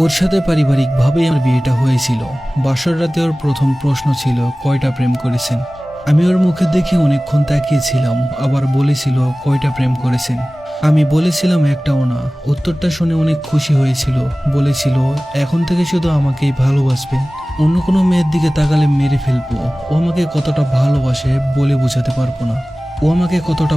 ওর সাথে পারিবারিকভাবেই আমার বিয়েটা হয়েছিল। বাসর রাতে ওর প্রথম প্রশ্ন ছিল, কয়টা প্রেম করেছেন? আমি ওর মুখে দেখে অনেকক্ষণ তাকিয়েছিলাম, আবার বলেছিল, কয়টা প্রেম করেছেন? আমি বলেছিলাম, একটাও না। উত্তরটা শুনে অনেক খুশি হয়েছিল, বলেছিল, এখন থেকে শুধু আমাকেই ভালোবাসবেন। অন্য কোনো মেয়ের দিকে তাকালে মেরে ফেলব। ও আমাকে কতটা ভালোবাসে বলে বোঝাতে পারব না। ও আমাকে কতটা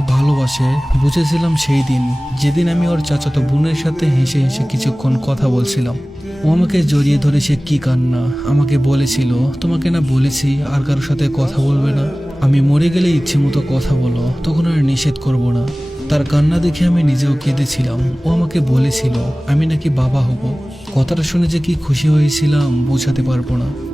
ভালোবাসে, বুঝেছিলাম সেই দিন। যেদিন আমি ওর চাচাতো বোনের সাথে হেসে হেসে কিছুক্ষণ কথা বলছিলাম। ও আমাকে জড়িয়ে ধরে সে কি কান্না, আমাকে বলেছিল, তোমাকে না বলেছি, আর কারোর সাথে কথা বলবে না। আমি মরে গেলে ইচ্ছে মতো কথা বলো, তখন আর নিষেধ করব না। তার কান্না দেখে আমি নিজেও কেঁদেছিলাম। ও আমাকে বলেছিল, আমি নাকি বাবা হব। কথাটা শুনে যে কি খুশি হয়েছিলাম, বোঝাতে পারব না।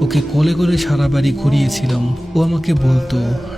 ওকে কোলে করে সারা বাড়ি ঘুরিয়েছিলাম। ও আমাকে বলতো,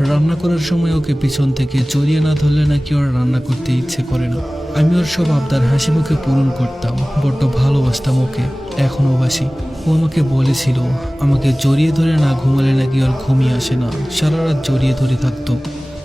রান্না করার সময় ওকে পিছন থেকে জড়িয়ে না ধরলে নাকি ওর রান্না করতে ইচ্ছে করে না। আমি ওর সব আবদার হাসি মুখে পূরণ করতাম, বড্ড ভালোবাসতাম ওকে, এখনও বাসি। ও আমাকে বলেছিল, আমাকে জড়িয়ে ধরে না ঘুমালে নাকি ওর ঘুমিয়ে আসে না, সারা রাত জড়িয়ে ধরে থাকতো।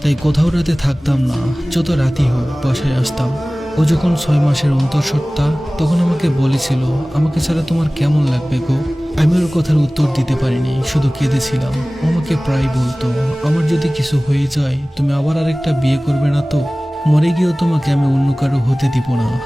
তাই কোথাও রাতে থাকতাম না, যত রাতই হোক বাসায় আসতাম। ও যখন ছয় মাসের অন্তঃসত্ত্বা, তখন আমাকে বলেছিল, আমাকে ছাড়া তোমার কেমন লাগবে গো? আমি ওর কথার উত্তর দিতে পারিনি, শুধু কেঁদেছিলাম। আমাকে প্রায় বলতো, আমার যদি কিছু হয়ে যায়, তুমি আবার আরেকটা বিয়ে করবে না তো? মরে গিয়েও তোমাকে আমি অন্য কারও হতে দিব না।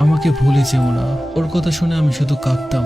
আমাকে ভুলে যেও না। ওর কথা শুনে আমি শুধু কাঁদতাম।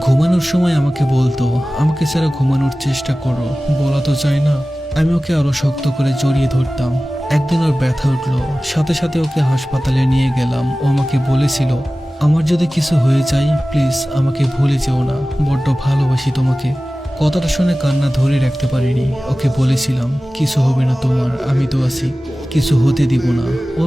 ঘুমানোর সময় আমাকে বলতো, আমাকে ছাড়া ঘুমানোর চেষ্টা করো, বলা তো যায় না। আমি ওকে আরও শক্ত করে জড়িয়ে ধরতাম। একদিন ওর ব্যথা উঠল, সাথে সাথে ওকে হাসপাতালে নিয়ে গেলাম। ও আমাকে বলেছিল আমার যদি কিছু হয়ে যায় প্লিজ আমাকে ভুলে যেও না। বড্ড ভালোবাসি তোমাকে। কথাটা শুনে কান্না ধরে রাখতে পারিনি। ওকে বলেছিলাম, কিছু হবে না তোমার, আমি তো আছি। কিছু হতে দিব না। ও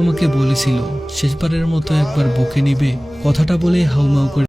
আমাকে বলেছিল, শেষবারের মতো একবার বকে নিবে। কথাটা বলে হাউমাউ করে